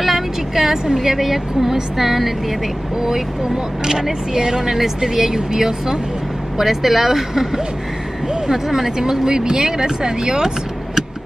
Hola mis chicas, familia bella, ¿cómo están el día de hoy? ¿Cómo amanecieron en este día lluvioso por este lado? Nosotros amanecimos muy bien, gracias a Dios.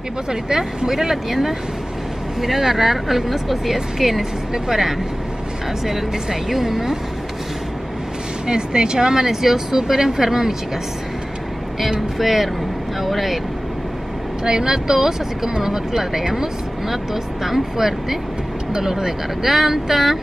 Y pues ahorita voy a ir a la tienda, voy a agarrar algunas cosillas que necesito para hacer el desayuno. Este chava amaneció súper enfermo, mis chicas. Enfermo, ahora él. Trae una tos, así como nosotros la traíamos, una tos tan fuerte, dolor de garganta.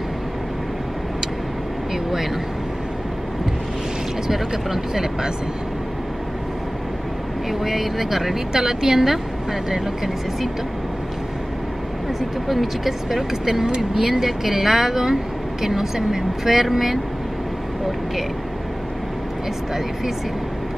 Y bueno, espero que pronto se le pase. Y voy a ir de carrerita a la tienda para traer lo que necesito. Así que pues mis chicas, espero que estén muy bien de aquel lado, que no se me enfermen, porque está difícil,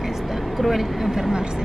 está cruel enfermarse.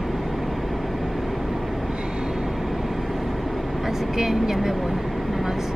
Así que ya me voy, nomás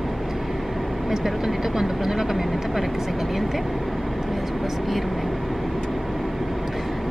me espero tantito cuando prendo la camioneta para que se caliente y después irme.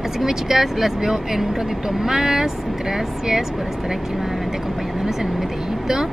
Así que mis chicas, las veo en un ratito más. Gracias por estar aquí nuevamente acompañándonos en un videíto.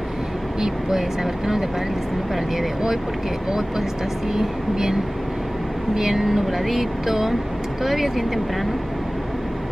Y pues a ver qué nos depara el destino para el día de hoy. Porque hoy pues está así bien, bien nubladito. Todavía es bien temprano.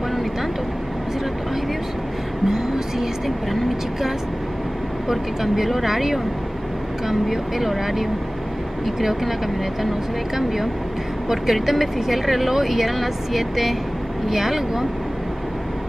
Bueno, ni tanto. Hace rato. Ay Dios. No, sí es temprano, mis chicas. Porque cambió el horario. Cambió el horario. Y creo que en la camioneta no se le cambió. Porque ahorita me fijé el reloj y eran las 7 y algo.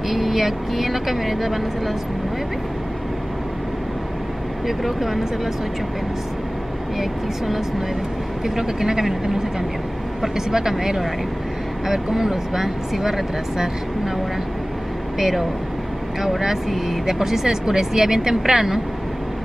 Y aquí en la camioneta van a ser las 9. Yo creo que van a ser las 8 apenas. Y aquí son las 9. Yo creo que aquí en la camioneta no se cambió. Porque sí va a cambiar el horario. A ver cómo nos va. Sí va a retrasar una hora. Pero ahora si de por sí se oscurecía bien temprano.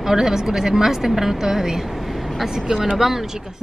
Ahora se va a oscurecer más temprano todavía. Así que bueno, vámonos chicas.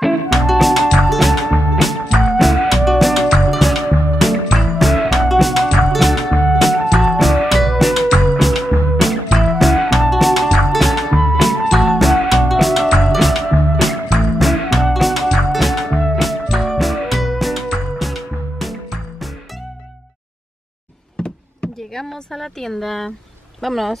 Tienda. Vámonos.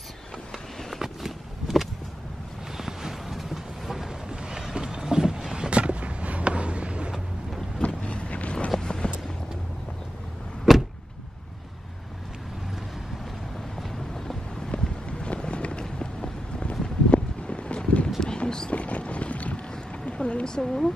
Voy a ponerle seguro.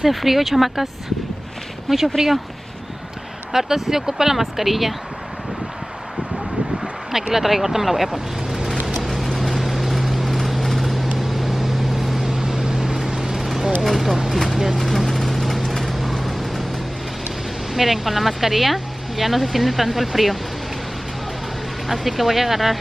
Hace frío, chamacas. Mucho frío. Ahorita sí se ocupa la mascarilla. Aquí la traigo, ahorita me la voy a poner. Oh. Miren, con la mascarilla ya no se siente tanto el frío. Así que voy a agarrar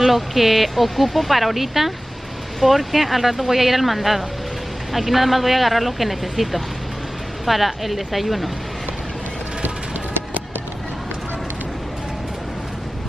lo que ocupo para ahorita. Porque al rato voy a ir al mandado. Aquí nada más voy a agarrar lo que necesito para el desayuno.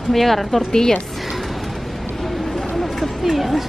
Voy a agarrar tortillas. Las tortillas.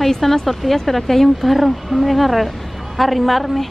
Ahí están las tortillas, pero aquí hay un carro. No me deja arri- arrimarme.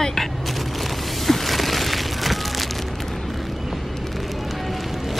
Aquí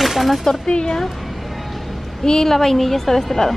están las tortillas. Y la vainilla está de este lado.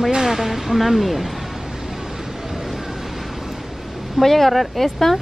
Voy a agarrar una miel. Voy a agarrar esta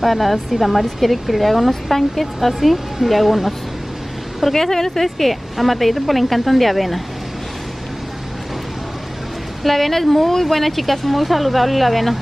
para si Damaris quiere que le haga unos pancakes así, le hago unos. Porque ya saben ustedes que a Matadito pues, le encantan de avena. La avena es muy buena, chicas, muy saludable la avena.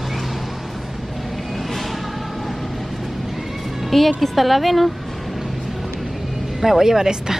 Y aquí está la avena. Me voy a llevar esta.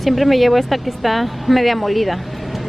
Siempre me llevo esta que está media molida.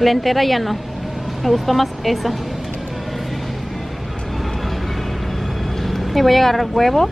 La entera ya no. Me gustó más esa. Voy a agarrar huevo.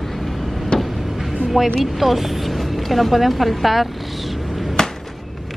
Huevitos que no pueden faltar.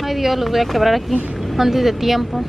Ay Dios, los voy a quebrar aquí antes de tiempo.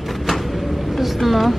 Pues no.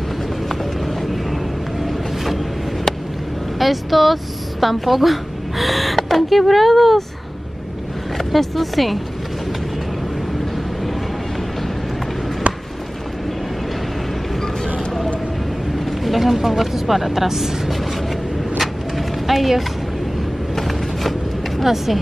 Estos tampoco. Están quebrados. Estos sí. Dejen pongo estos para atrás. Ay Dios. Así.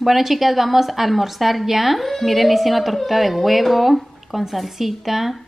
Bueno chicas, vamos a almorzar ya. Miren, hice una tortita de huevo con salsita.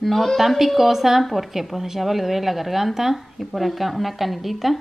No tan picosa porque pues a Chava le duele la garganta. Y por acá una canelita.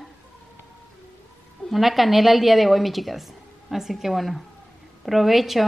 Una canela el día de hoy, mis chicas. Así que bueno, provecho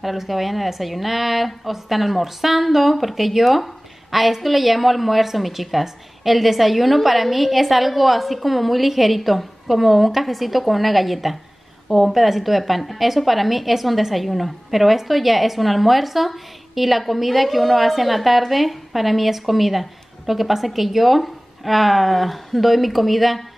para los que vayan a desayunar o si están almorzando. Porque yo a esto le llamo almuerzo, mis chicas. El desayuno para mí es algo así como muy ligerito, como un cafecito con una galleta o un pedacito de pan. Eso para mí es un desayuno, pero esto ya es un almuerzo y la comida que uno hace en la tarde para mí es comida. Lo que pasa que yo uh, doy mi comida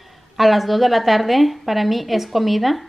a las 2 de la tarde, para mí es comida,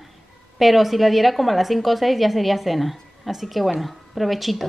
pero si la diera como a las 5 o 6 ya sería cena. Así que bueno, provechito.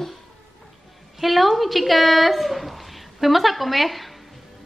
Hello, mis chicas. Fuimos a comer.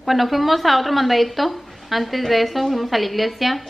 Bueno, fuimos a otro mandadito. Antes de eso fuimos a la iglesia.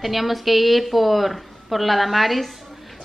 Teníamos que ir por, por la Damaris.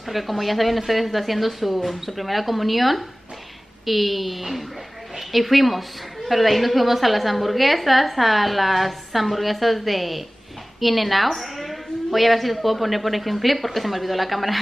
Porque como ya saben ustedes está haciendo su, primera comunión. Y, y fuimos. Pero de ahí nos fuimos a las hamburguesas. A las hamburguesas de In and Out. Voy a ver si les puedo poner por aquí un clip porque se me olvidó la cámara.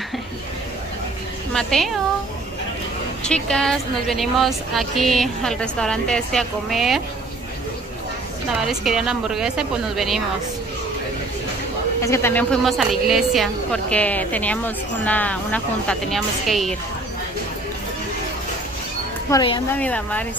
Mateo. Chicas, nos venimos aquí al restaurante este a comer. Navales querían hamburguesa pues nos venimos. Es que también fuimos a la iglesia porque teníamos una, una junta, teníamos que ir. Por ahí anda mi Damaris.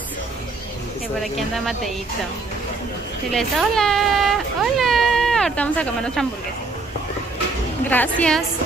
Y por aquí anda Mateito. Y les hola, hola. Ahorita vamos a comer nuestra hamburguesa. Gracias.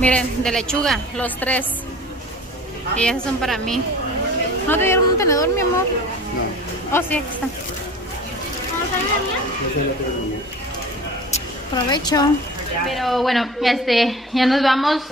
Miren, de lechuga, los tres. Y esas son para mí. ¿No te dieron un tenedor, mi amor? No. Oh, sí, aquí está. Provecho. Pero bueno, este, ya nos vamos.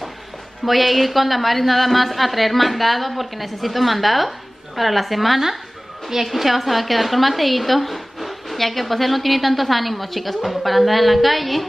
Voy a ir con Damaris nada más a traer mandado porque necesito mandado para la semana. Y aquí Chava se va a quedar con Mateito. Ya que pues él no tiene tantos ánimos, chicas, como para andar en la calle.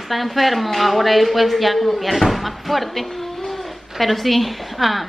Está enfermo, ahora él pues ya como que ya le más fuerte. Pero sí, ah,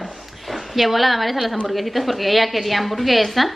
llevó a la Damaris a las hamburguesitas porque ella quería hamburguesa.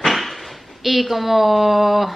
Y como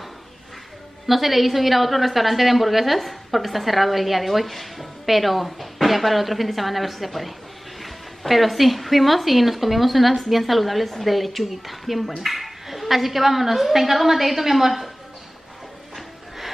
no se le hizo ir a otro restaurante de hamburguesas porque está cerrado el día de hoy. Pero ya para el otro fin de semana a ver si se puede. Pero sí, fuimos y nos comimos unas bien saludables de lechuguita, bien buenas. Así que vámonos. Te encargo Mateito, mi amor.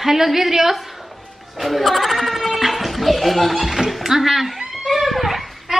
Hay los vidrios. Ajá.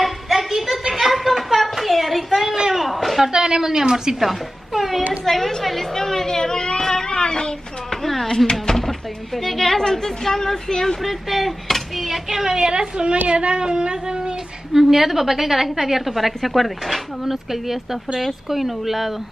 Aquí tú te quedas con papi, ahorita venimos. Ahorita venimos, mi amorcito. Ay, estoy muy feliz que me dieron una manito. Ay, mi amor, está bien feliz. Te quedas antes cuando siempre te pedía que me dieras uno y eran unas de mis... Mira a tu papá que el garaje está abierto para que se acuerde. Vámonos que el día está fresco y nublado.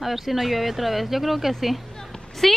A ver si no llueve otra vez. Yo creo que sí. ¿Sí?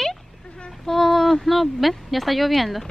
Oh, no, ven, ya está lloviendo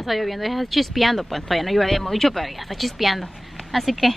está lloviendo, ya está chispeando, pues todavía no llueve mucho, pero ya está chispeando. Así que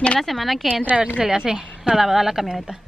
ya la semana que entra a ver si se le hace la lavada a la camioneta.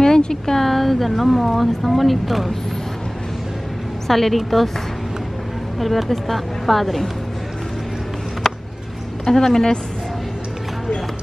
Miren chicas, de gnomos, están bonitos. Saleritos. El verde está padre. Este también es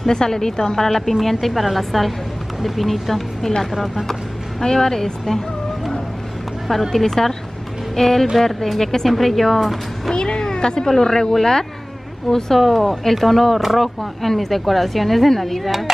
de salerito, para la pimienta y para la sal de pinito y la troca. Voy a llevar este para utilizar el verde, ya que siempre yo, Mira. casi por lo regular, uso el tono rojo en mis decoraciones de Navidad.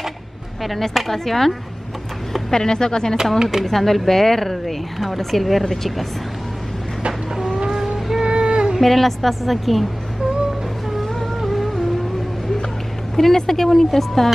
Pero en esta ocasión, pero en esta ocasión estamos utilizando el verde. Ahora sí el verde, chicas. Miren las tazas aquí. Miren esta qué bonita está,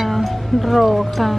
roja.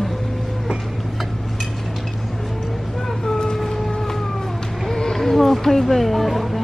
Rojo y verde.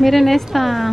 Miren esta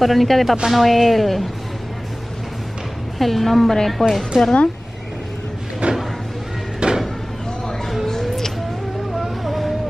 coronita de Papá Noel. El nombre, pues, ¿verdad?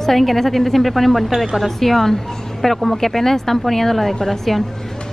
Saben que en esa tienda siempre ponen bonita decoración, pero como que apenas están poniendo la decoración.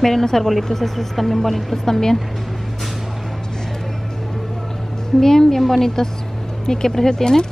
Miren los arbolitos, esos están bien bonitos también. Bien, bien bonitos. ¿Y qué precio tiene?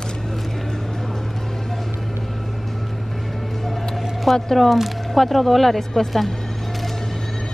4, 4 dólares cuestan.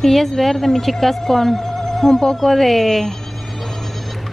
Y es verde, mis chicas, con un poco de...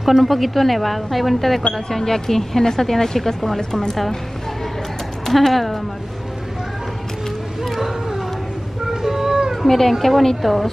Con un poquito nevado. Hay bonita decoración ya aquí, en esta tienda, chicas, como les comentaba. Miren, qué bonitos.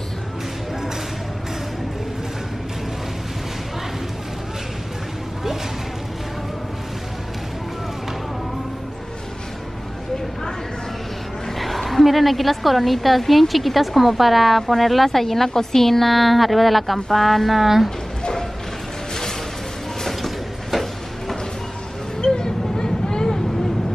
Miren aquí las coronitas, bien chiquitas como para ponerlas allí en la cocina, arriba de la campana.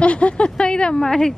Ay, Damaris.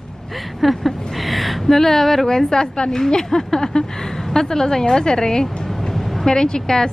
No le da vergüenza a esta niña. Hasta la señora se ríe. Miren, chicas.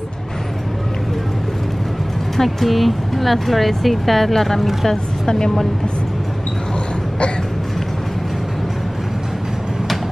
Aquí las florecitas, las ramitas están bien bonitas.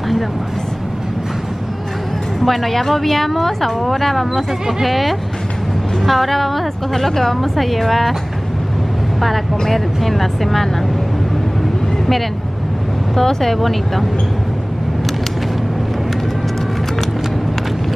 Ay, Damaris. Bueno, ya movíamos. Ahora vamos a escoger. Ahora vamos a escoger lo que vamos a llevar para comer en la semana. Miren, todo se ve bonito.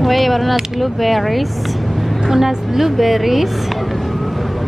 Voy a llevar unas blueberries. Unas blueberries.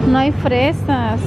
No hay fresas.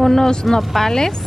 Unos nopales.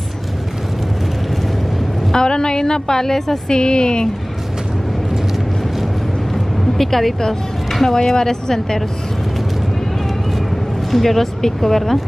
Ahora no hay nopales así picaditos. Me voy a llevar estos enteros. Yo los pico, ¿verdad?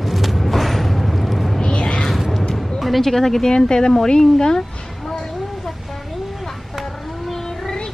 Miren chicas, aquí tienen té de moringa.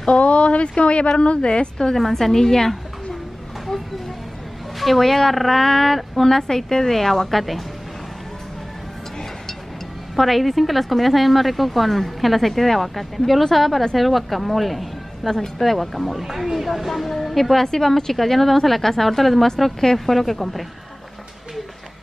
Oh, ¿sabes qué? Me voy a llevar unos de estos de manzanilla. Y voy a agarrar un aceite de aguacate. Por ahí dicen que las comidas saben más rico con el aceite de aguacate. ¿no? Yo lo usaba para hacer guacamole, la salsita de guacamole. Y pues así vamos chicas, ya nos vamos a la casa. Ahorita les muestro qué fue lo que compré.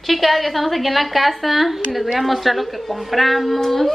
Chicas, ya estamos aquí en la casa y les voy a mostrar lo que compramos.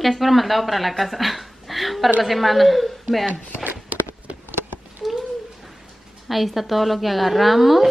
Que es por mandado para la casa, para la semana. Vean. Ahí está todo lo que agarramos.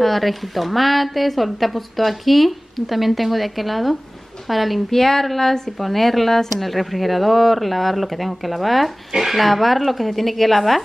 Agarré jitomates, ahorita puse todo aquí. Y también tengo de aquel lado para limpiarlas y ponerlas en el refrigerador, lavar lo que tengo que lavar, lavar lo que se tiene que lavar.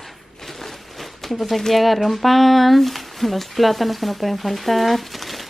Y pues aquí agarré un pan, los plátanos que no pueden faltar,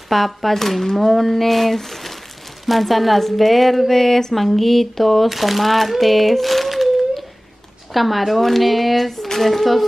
papas, limones, manzanas verdes, manguitos, tomates, camarones, de estos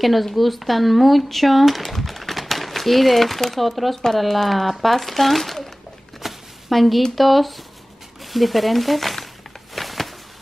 que nos gustan mucho y de estos otros para la pasta, manguitos diferentes,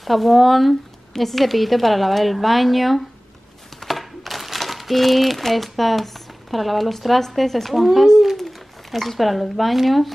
jabón, este cepillito para lavar el baño. Y estas para lavar los trastes, esponjas, eso es para los baños,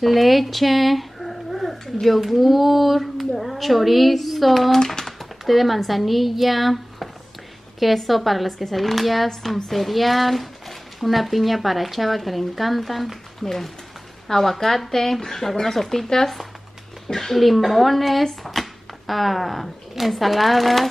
leche, yogur, chorizo, té de manzanilla, queso para las quesadillas, un cereal, una piña para Chava que le encantan, miren, aguacate, algunas sopitas, limones, ah, ensaladas,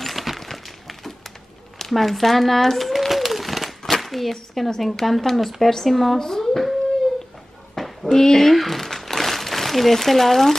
manzanas y esos que nos encantan, los pérsimos. Y, y de este lado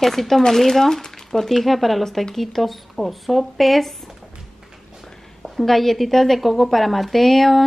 quesito molido, cotija para los taquitos o sopes, galletitas de coco para Mateo,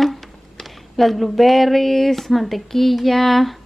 las blueberries, mantequilla,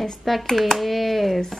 esta que es,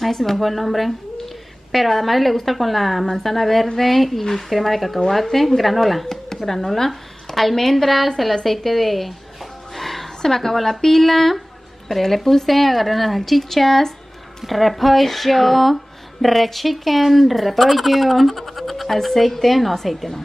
ay se me fue el nombre, pero a Mari le gusta con la manzana verde y crema de cacahuate, granola, granola, almendras, el aceite de, se me acabó la pila, pero ya le puse, agarré unas salchichas, repollo, re chicken, repollo, aceite, no aceite no,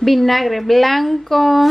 vinagre blanco,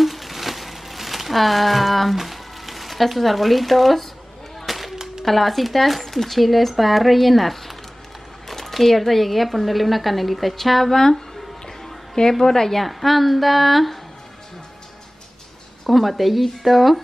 uh, estos arbolitos, calabacitas y chiles para rellenar. Y ahorita llegué a ponerle una canelita chava, que por allá anda, con batellito.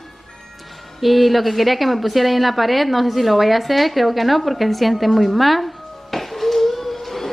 Y lo que quería que me pusiera ahí en la pared, no sé si lo voy a hacer, creo que no, porque se siente muy mal.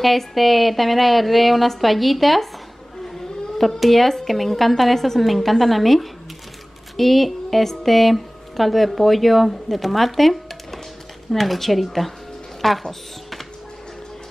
Este, también agarré unas toallitas, tortillas, que me encantan, estas me encantan a mí. Y este caldo de pollo de tomate, una lecherita, ajos.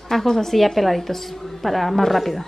Ajos así ya peladitos, para más rápido.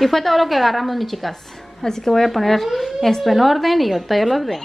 Y fue todo lo que agarramos, mis chicas. Así que voy a poner esto en orden y ahorita yo los veo.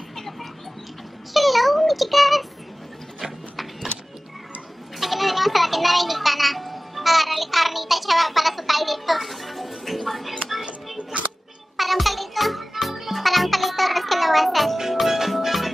Hello, mis chicas. Aquí nos venimos a la tienda mexicana a agarrarle carnita chava para su caldito. Para un caldito, para un caldito res que le voy a hacer.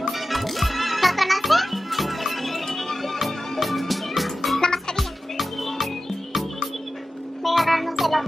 Ya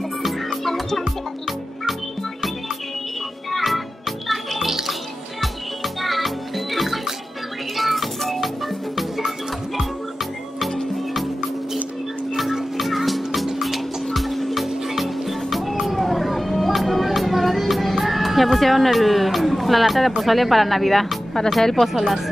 pusieron el, la lata de pozole para Navidad, para hacer el pozolazo.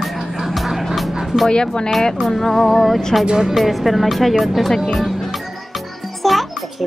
Voy a poner unos chayotes, pero no hay chayotes aquí. ¿Sí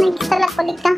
hay? Me quita la colita.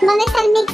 ¿Dónde está el mix?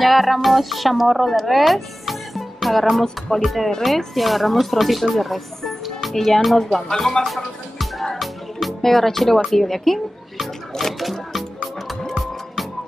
Ya agarramos chamorro de res, agarramos colita de res y agarramos trocitos de res. Y ya nos vamos. Voy a agarrar chile guajillo de aquí.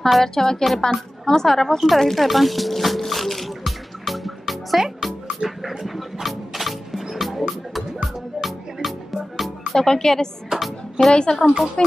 A ver, chava, quiere pan. Vamos a agarrar un pedacito de pan. ¿Sí? ¿De cuál quieres? Mira, ahí está el rompope.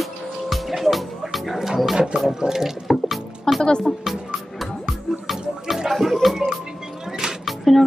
¿Cuánto cuesta?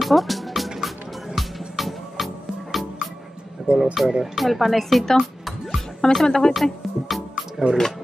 Co, ¿Cuál vas a agarrar? el panecito. A mí se me antojó este. Ábrelo.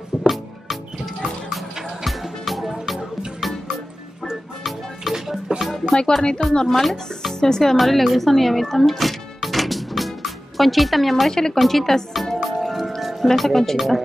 ¿No hay cuernitos normales? Es que a Mari le gustan y a mí también. Conchita, mi amor, échale conchitas. Ve esa conchita.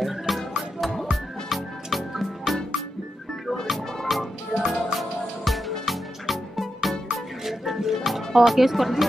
Oh, aquí es cuernitos.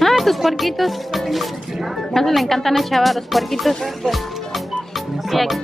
Ah, tus puerquitos. A eso le encantan a Chava, los puerquitos. Y aquí,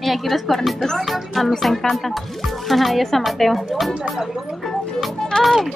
y aquí los cuernitos. Ah, nos encantan. Ajá, y es San Mateo. Ay,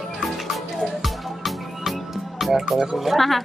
ajá.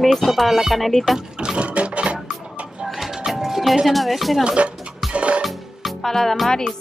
Listo para la canelita. Ya hice una vez, mira. Para Damaris.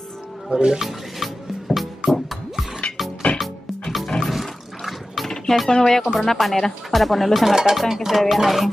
Después me voy a comprar una panera para ponerlos en la casa que se vean ahí.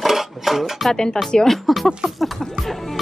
La tentación.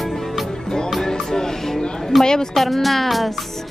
Voy a buscar unas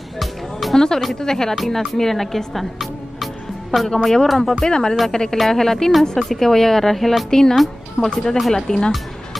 unos sobrecitos de gelatinas. Miren, aquí están. Porque como llevo rompope, Damaris va a querer que le haga gelatinas. Así que voy a agarrar gelatina, bolsitas de gelatina,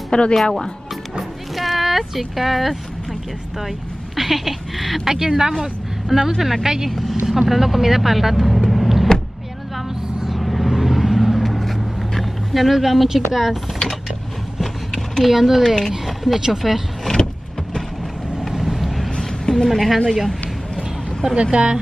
pero de agua. Chicas, chicas, aquí estoy. aquí andamos, andamos en la calle comprando comida para el rato. Ya nos vamos. Ya nos vamos, chicas. Y yo ando de, de chofer. Ando manejando yo. Porque acá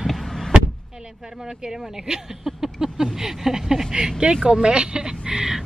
el enfermo no quiere manejar. quiere comer.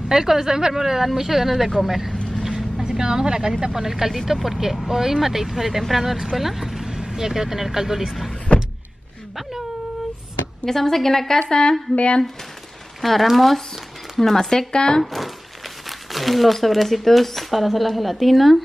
Él cuando está enfermo le dan muchas ganas de comer. Así que nos vamos a la casita a poner el caldito porque hoy Mateito sale temprano de la escuela y ya quiero tener el caldo listo. ¡Vámonos! Ya estamos aquí en la casa. Vean, agarramos una maseca, los sobrecitos para hacer la gelatina.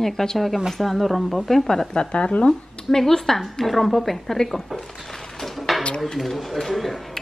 Y acá chava que me está dando rompope para tratarlo. Me gusta el rompope, está rico.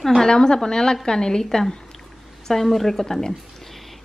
Ajá, le vamos a poner la canelita. Sabe muy rico también.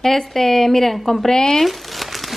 Este, miren, compré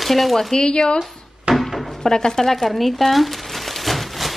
chile guajillos. Por acá está la carnita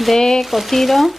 de cocido.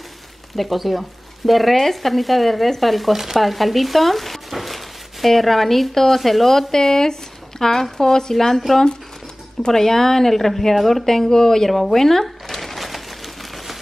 De cocido. De res, carnita de res para el, para caldito. Eh, rabanitos, elotes, ajo, cilantro. Por allá en el refrigerador tengo hierbabuena.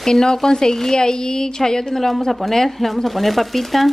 Y no conseguí ahí chayote, no le vamos a poner. Le vamos a poner papita,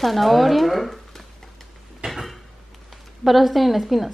zanahoria. Pero esos tienen espinas.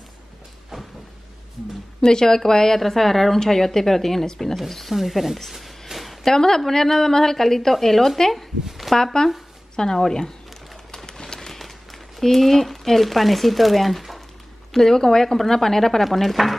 Me echaba que vaya allá atrás a agarrar un chayote, pero tienen espinas, esos son diferentes. Le vamos a poner nada más al caldito elote, papa, zanahoria. Y el panecito, vean. Les digo que voy a comprar una panera para poner pan.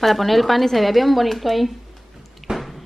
Para poner el pan y se vea bien bonito ahí.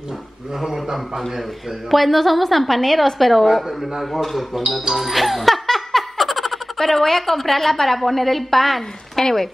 No, no somos tan paneros. ustedes, ¿no? Pues no somos tan paneros, Va a pero, terminar gordo con pero voy a comprarla para poner el pan. Anyway.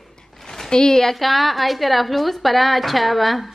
Y acá hay teraflux para Chava.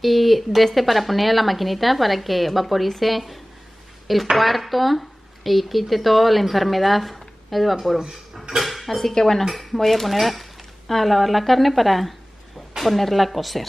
Y de este para poner a la maquinita para que vaporice el cuarto y quite toda la enfermedad. El vaporo. Así que bueno, voy a poner a, a lavar la carne para ponerla a cocer.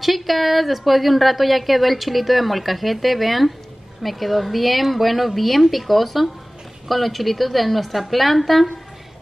Chicas, después de un rato ya quedó el chilito de molcajete, vean. Me quedó bien bueno, bien picoso. Con los chilitos de nuestra planta.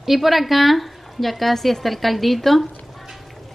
Y por acá ya casi está el caldito.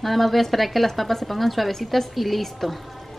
Nada más voy a esperar que las papas se pongan suavecitas y listo.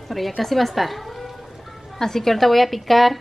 Pero ya casi va a estar. Así que ahorita voy a picar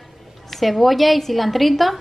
cebolla y cilantrito.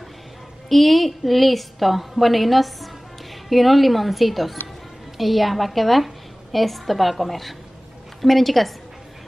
Y listo. Bueno, y unos, y unos limoncitos. Y ya va a quedar esto para comer. Miren chicas,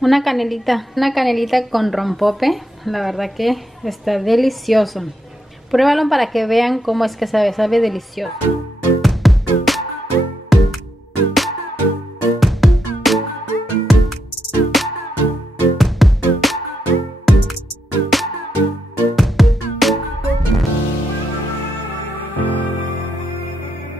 una canelita, una canelita con rompope. La verdad que está delicioso. Pruébalo para que vean cómo es que sabe, sabe delicioso.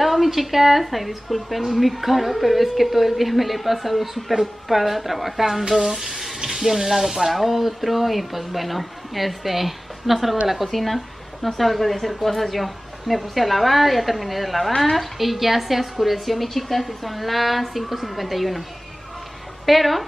Hello mis chicas, ay disculpen mi cara, pero es que todo el día me la he pasado súper ocupada trabajando de un lado para otro y pues bueno, este, no salgo de la cocina, no salgo de hacer cosas yo. Me puse a lavar, ya terminé de lavar y ya se oscureció mis chicas y son las 5.51. Pero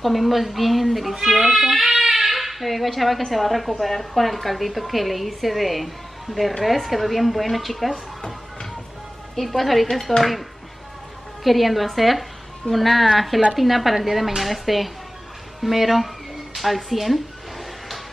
comimos bien delicioso. Le digo a Chava que se va a recuperar con el caldito que le hice de, de res, quedó bien bueno chicas. Y pues ahorita estoy queriendo hacer una gelatina para el día de mañana este mero al 100.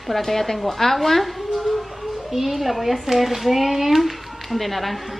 Por acá ya tengo agua y la voy a hacer de, de naranja.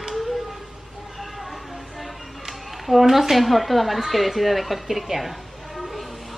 O no sé, Horto Damaris que decida de cuál quiere que haga.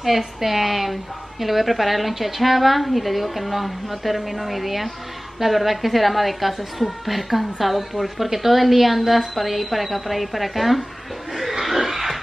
Este, y le voy a preparar el lonche a Chava y le digo que no, no termino mi día. La verdad que ser ama de casa es súper cansado por, porque todo el día andas para allá y para acá, para allá y para acá.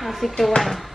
Así que bueno.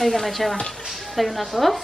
La chava, hay una tos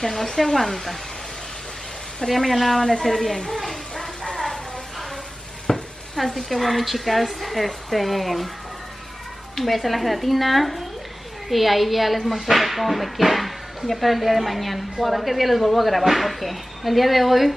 que no se aguanta. Pero ya mañana va a amanecer bien. Así que bueno chicas, este voy a hacer la gelatina y ahí ya les muestro cómo me queda ya para el día de mañana. O a ver qué día les vuelvo a grabar porque el día de hoy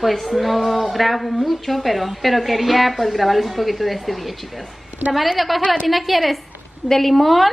pues no grabo mucho, pero, pero quería pues grabarles un poquito de este día chicas. Damaris, ¿de cuál gelatina quieres? ¿De limón?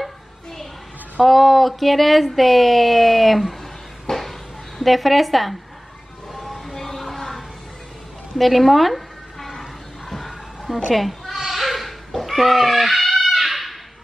¿O quieres de, de fresa? ¿De limón? Ok. Que,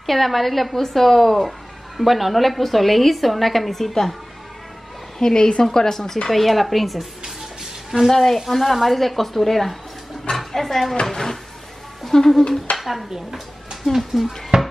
que Damaris le puso, bueno, no le puso, le hizo una camisita. Y le hizo un corazoncito ahí a la princesa. Anda de, anda Damaris de costurera. Esa es bonita. También.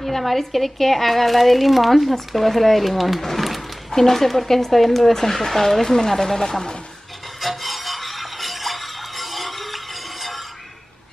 Y Damaris quiere que haga la de limón, así que voy a hacer la de limón. Y no sé por qué se está viendo desenfocado. Déjenme arreglar la cámara.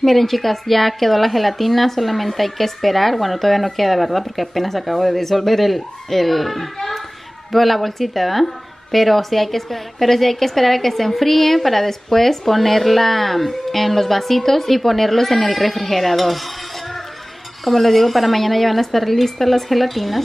Miren chicas, ya quedó la gelatina, solamente hay que esperar. Bueno, todavía no queda, ¿verdad? Porque apenas acabo de disolver el, pues, la bolsita, ¿verdad? Pero sí hay que esperar. Pero sí hay que esperar a que se enfríe para después ponerla en los vasitos y ponerlos en el refrigerador. Como les digo, para mañana ya van a estar listas las gelatinas.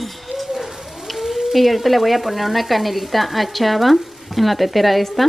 Y ahorita le voy a poner una canelita a Chava en la tetera esta.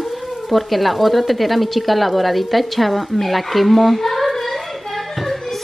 Porque la otra tetera, mi chica, la doradita Chava, me la quemó.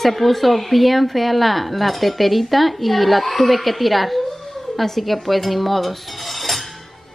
Se puso bien fea la, la teterita y la tuve que tirar. Así que pues ni modos.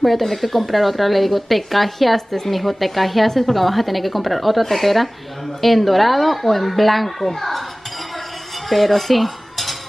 Voy a tener que comprar otra. Le digo, te cajeaste, mi hijo, te cajeaste porque vamos a tener que comprar otra tetera en dorado o en blanco. Pero sí,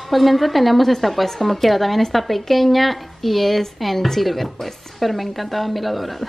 pues mientras tenemos esta pues como quiera, también está pequeña y es en silver pues. Pero me encantaba a mí la dorada.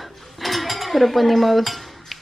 Pero pues ni modo,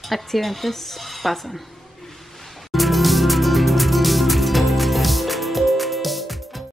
accidentes pasan.